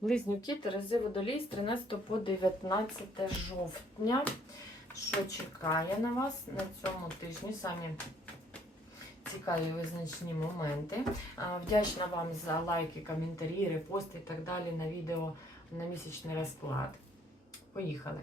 Близнюки Терези Водолій з 13 по 19 жовтня. Що чекає на вас на цьому тижні? Самі цікаві визначні моменти. Вдячна вам за лайки, коментарі, репости і так далі на відео на місячний розклад. Поїхали.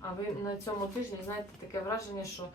А ви на цьому тижні знаєте таке враження, що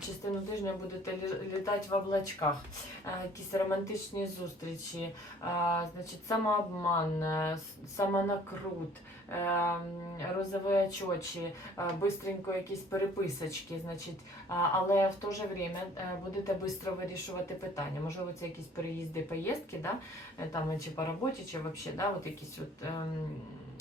частину тижня будете лі- літати в облачках, якісь романтичні зустрічі, значить, самообман, е, самонакрут, е, розові очочі, е, бистренько якісь переписочки, значить, але в то же время е, будете швидко вирішувати питання. Можливо, це якісь переїзди, поїздки, да? е, там, чи по роботі, чи взагалі, да? от якісь от,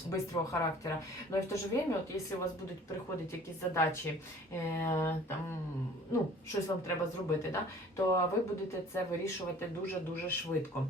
ем, бистрого Но і в то же время, от якщо у вас будуть приходити якісь задачі, е, там, ну, щось вам треба зробити, да, то ви будете це вирішувати дуже-дуже швидко.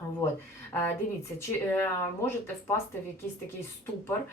Вот. Е, Дивіться, чи е, можете впасти в якийсь такий ступор,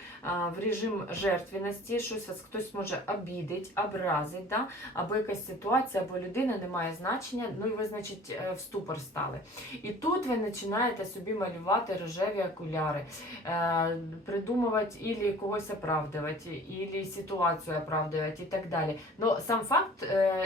в режим жертвеності, щось вас хтось може обідить, образить, да? або якась ситуація, або людина не має значення, ну і ви, значить, е, в ступор стали. І тут ви починаєте собі малювати рожеві окуляри, е, придумувати ілі когось оправдувати, ілі ситуацію оправдувати і так далі. Ну, сам факт,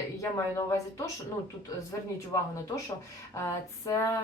я маю на увазі то, що ну, тут зверніть увагу на те, що це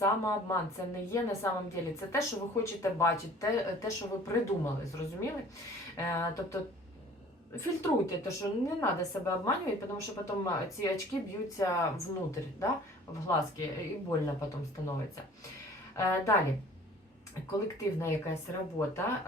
самообман, це не є на самом ділі. це те, що ви хочете бачити, те, те що ви придумали, зрозуміли? Е, тобто фільтруйте, те, що не треба себе обманювати, тому що потім е, ці очки б'ються внутрь, да, в глазки, і больно потім становиться. Е, далі. Колективна якась робота,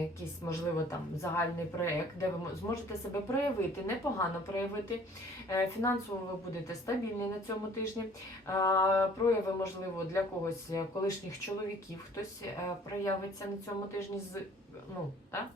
якийсь, можливо, там загальний проєкт, де ви зможете себе проявити, непогано проявити. Е, Фінансово ви будете стабільні на цьому тижні. Прояви, можливо, для когось колишніх чоловіків хтось е, проявиться на цьому тижні з ну, так?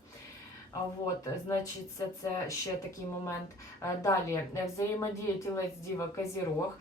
От, значить, це, це ще такий момент. Е, Далі е, взаємодія тілець діва Казірог,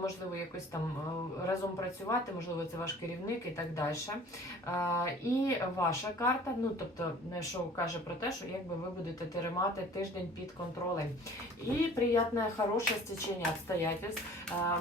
можливо, якось там е, разом працювати, можливо, це ваш керівник і так далі. І ваша карта, ну тобто, що каже про те, що якби ви будете тримати тиждень під контролем. І приємне, хороше стечення обстоятельств,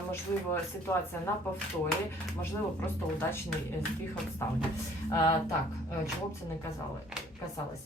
можливо, ситуація на повторі, можливо, просто удачний збіг обставин. Так, чого б це не казали, казалось.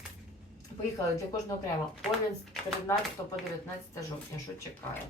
Поїхали для кожного окремо. Овен з 13 по 19 жовтня. Що чекає?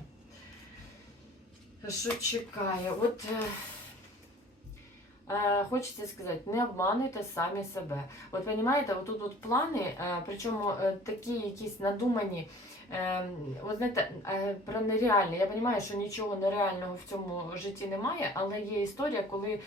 Що чекає? От е, хочеться сказати, не обмануйте самі себе. От розумієте, отут от плани, е, причому е, такі якісь надумані. От знаєте, про нереальне. Я розумію, що нічого нереального в цьому житті немає, але є історія, коли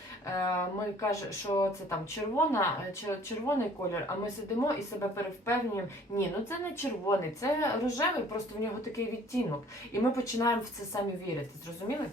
ми кажемо, що це там червона, червоний колір, а ми сидимо і себе перевпевнюємо. Ні, ну це не червоний, це рожевий, просто в нього такий відтінок. І ми починаємо в це самі вірити. Зрозуміли?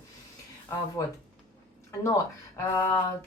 А, вот. Но е,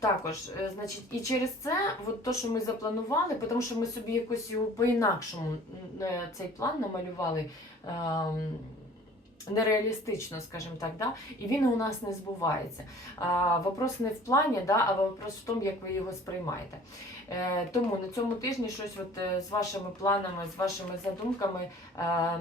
також, е, значить, і через це, от то, що ми запланували, тому що ми собі якось по-інакшому е, цей план намалювали. Е, Нереалістично, скажімо так, да? і він у нас не збувається. А, вопрос не в плані, да, а вопрос в тому, як ви його сприймаєте. Е, тому на цьому тижні щось от, з вашими планами, з вашими задумками. Е,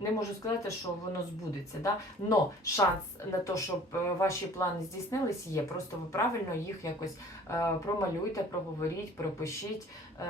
не можу сказати, що воно збудеться, да? но шанс на те, щоб е, ваші плани здійснились, є. Просто ви правильно їх якось е, промалюйте, проговоріть, пропишіть е,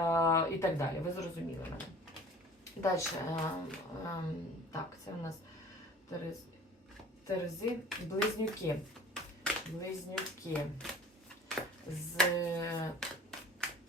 і так далі. Ви зрозуміли мене. Далі, так, це у нас Терез, Терези, близнюки. Близнюки з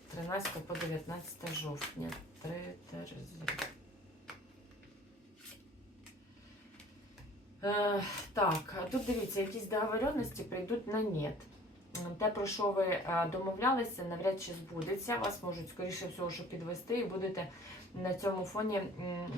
13 по 19 жовтня. Три Терези. Е, так, а тут дивіться, якісь договоренності прийдуть на нет. Те, про що ви е, домовлялися, навряд чи збудеться. Вас можуть, скоріше всього, що підвести, і будете на цьому фоні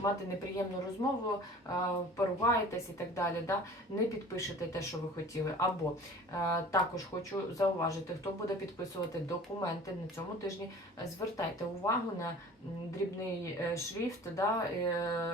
мати неприємну розмову, е, поругаєтесь і так далі. Да? Не підпишете те, що ви хотіли. Або е, також хочу зауважити, хто буде підписувати документи на цьому тижні, звертайте увагу на дрібний шрифт, да?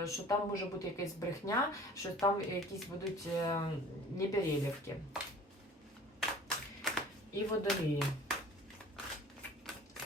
що там може бути якась брехня, що там якісь будуть неперелівки. І водолії.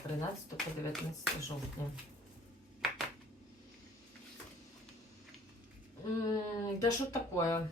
13 по 19 жовтня. Да що таке?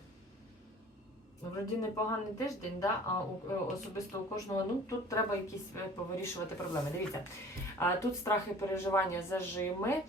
Вроді непоганий тиждень, да? а е, особисто у кожного ну, тут треба якісь е, повирішувати проблеми. Дивіться, тут страхи, переживання, зажими,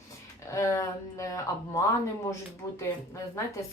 е, обмани можуть бути, знаєте,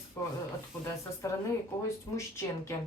откуда? Со сторони якогось мужчинки.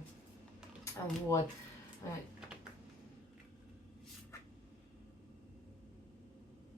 Вот.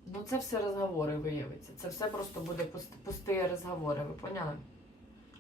Ну, це все розговори виявиться. Це все просто буде пусті розговори, ви поняли?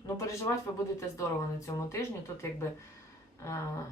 Ну, переживати ви будете здорово на цьому тижні. Тут якби. А...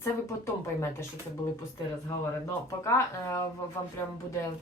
Це ви потім поймете, що це були пусті розговори. Но поки е, вам прям буде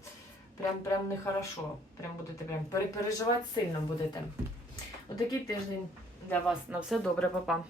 прям, прям нехорошо. Прям будете прям переживати сильно будете. Отакий тиждень для вас. На все добре, папа.